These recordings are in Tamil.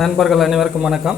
நண்பர்கள் அனைவருக்கும் வணக்கம்.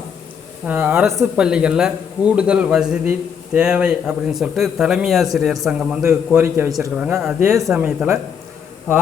அரசு பள்ளிகளில் கூடுதல் வசதி தேவை அப்படின்னு சொல்லிட்டு தலைமை ஆசிரியர் சங்கம் வந்து கோரிக்கை வச்சுருக்குறாங்க. அதே சமயத்தில்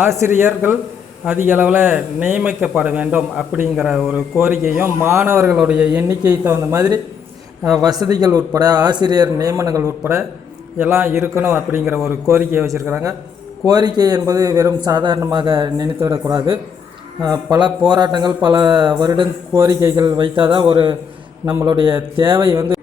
ஆசிரியர்கள் அதிக அளவில் நியமிக்கப்பட வேண்டும் அப்படிங்கிற ஒரு கோரிக்கையும் மாணவர்களுடைய எண்ணிக்கைக்கு தகுந்த மாதிரி வசதிகள் உட்பட ஆசிரியர் நியமனங்கள் உட்பட எல்லாம் இருக்கணும் அப்படிங்கிற ஒரு கோரிக்கையை வச்சுருக்கிறாங்க. கோரிக்கை என்பது வெறும் சாதாரணமாக நினைத்து விடக்கூடாது பல போராட்டங்கள் பல வருடம் கோரிக்கைகள் வைத்தால் தான் ஒரு நம்மளுடைய தேவை வந்து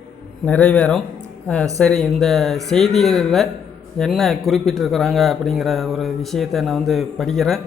நிறைவேறும். சரி இந்த செய்திகளில் என்ன குறிப்பிட்டிருக்கிறாங்க அப்படிங்கிற ஒரு விஷயத்தை நான் வந்து படிக்கிறேன்.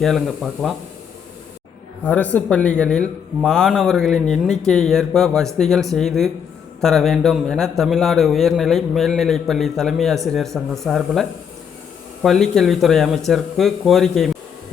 கேளுங்க பார்க்கலாம். அரசு பள்ளிகளில் மாணவர்களின் எண்ணிக்கையை ஏற்ப வசதிகள் செய்து தர வேண்டும் என தமிழ்நாடு உயர்நிலை மேல்நிலைப் பள்ளி தலைமை ஆசிரியர் சங்கம் சார்பில் பள்ளிக்கல்வித்துறை அமைச்சருக்கு கோரிக்கை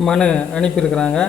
மனு அனுப்பியிருக்கிறாங்க.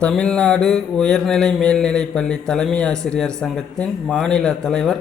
தமிழ்நாடு உயர்நிலை மேல்நிலை பள்ளி தலைமை ஆசிரியர் சங்கத்தின் மாநில தலைவர்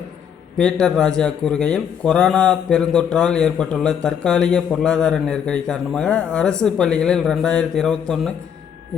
பீட்டர் ராஜா கூறுகையில் கொரோனா பெருந்தொற்றால் ஏற்பட்டுள்ள தற்காலிக பொருளாதார நெருக்கடி காரணமாக அரசு பள்ளிகளில் ரெண்டாயிரத்தி இருபத்தொன்று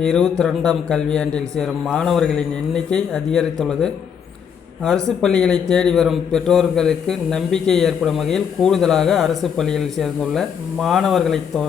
இருபத்தி ரெண்டாம் கல்வியாண்டில் சேரும் மாணவர்களின் எண்ணிக்கை அதிகரித்துள்ளது. அரசு பள்ளிகளை தேடி வரும் பெற்றோர்களுக்கு நம்பிக்கை ஏற்படும் வகையில் கூடுதலாக அரசு பள்ளிகளில் சேர்ந்துள்ள மாணவர்களை தொ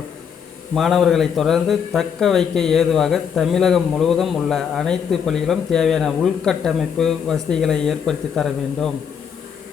மாணவர்களை தொடர்ந்து தக்க வைக்க ஏதுவாக தமிழகம் முழுவதும் உள்ள அனைத்து பள்ளிகளும் தேவையான உள்கட்டமைப்பு வசதிகளை ஏற்படுத்தி தர வேண்டும்.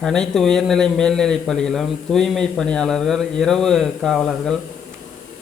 அனைத்து உயர்நிலை மேல்நிலை பள்ளிகளும் தூய்மை பணியாளர்கள் இரவு காவலர்கள்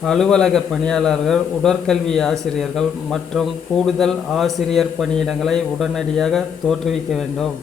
அலுவலக பணியாளர்கள் உடற்கல்வி ஆசிரியர்கள் மற்றும் கூடுதல் ஆசிரியர் பணியிடங்களை உடனடியாக தோற்றுவிக்க வேண்டும்.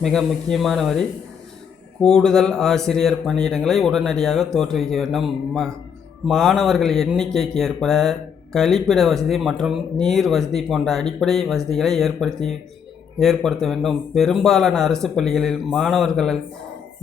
மிக முக்கியமான வரி கூடுதல் ஆசிரியர் பணியிடங்களை உடனடியாக தோற்றுவிக்க வேண்டும். மா மாணவர்கள் எண்ணிக்கைக்கு ஏற்பட கழிப்பிட வசதி மற்றும் நீர் வசதி போன்ற அடிப்படை வசதிகளை ஏற்படுத்தி ஏற்படுத்த வேண்டும். பெரும்பாலான அரசு பள்ளிகளில் மாணவர்கள்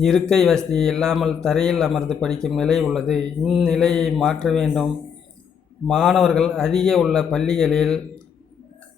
இருக்கை வசதி இல்லாமல் தரையில் அமர்ந்து படிக்கும் நிலை உள்ளது. இந்நிலையை மாற்ற வேண்டும். மாணவர்கள் அதிக உள்ள பள்ளிகளில்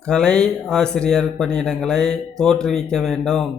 கலை ஆசிரியர் பணியிடங்களை தோற்றுவிக்க வேண்டும்.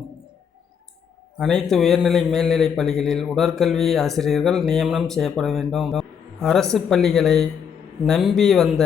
அனைத்து உயர்நிலை மேல்நிலைப் பள்ளிகளில் உடற்கல்வி ஆசிரியர்கள் நியமனம் செய்யப்பட வேண்டும். அரசு பள்ளிகளை நம்பி வந்த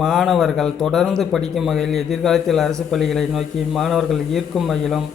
மாணவர்கள் தொடர்ந்து படிக்கும் வகையில் எதிர்காலத்தில் அரசு பள்ளிகளை நோக்கி மாணவர்கள் ஈர்க்கும் வகையிலும்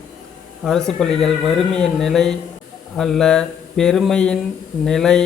அரசு பள்ளிகள் வறுமையின் நிலை அல்ல பெருமையின் நிலை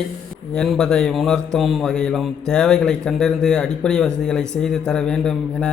என்பதை உணர்த்தும் வகையிலும் தேவைகளை கண்டறிந்து அடிப்படை வசதிகளை செய்து தர வேண்டும் என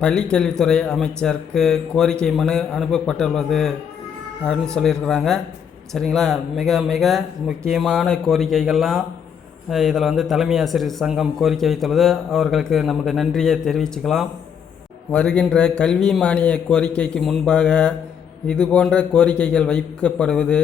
பள்ளிக்கல்வித்துறை அமைச்சருக்கு கோரிக்கை மனு அனுப்பப்பட்டுள்ளது அப்படின்னு சொல்லியிருக்கிறாங்க. சரிங்களா? மிக மிக முக்கியமான கோரிக்கைகள்லாம் இதில் வந்து தலைமை ஆசிரியர் சங்கம் கோரிக்கை வைத்துள்ளது. அவர்களுக்கு நமது நன்றியை தெரிவிச்சுக்கலாம். வருகின்ற கல்வி மானிய கோரிக்கைக்கு முன்பாக இது போன்ற கோரிக்கைகள் வைக்கப்படுவது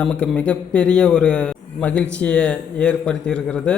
நமக்கு மிகப்பெரிய ஒரு மகிழ்ச்சியை ஏற்படுத்தி இருக்கிறது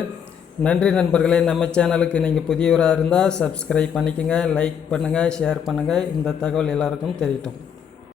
நன்றி நண்பர்களே நம்ம சேனலுக்கு நீங்கள் புதியவராக இருந்தால் சப்ஸ்கிரைப் பண்ணிக்கோங்க லைக் பண்ணுங்கள் ஷேர் பண்ணுங்கள் இந்த தகவல் எல்லாருக்கும் தெரியட்டும்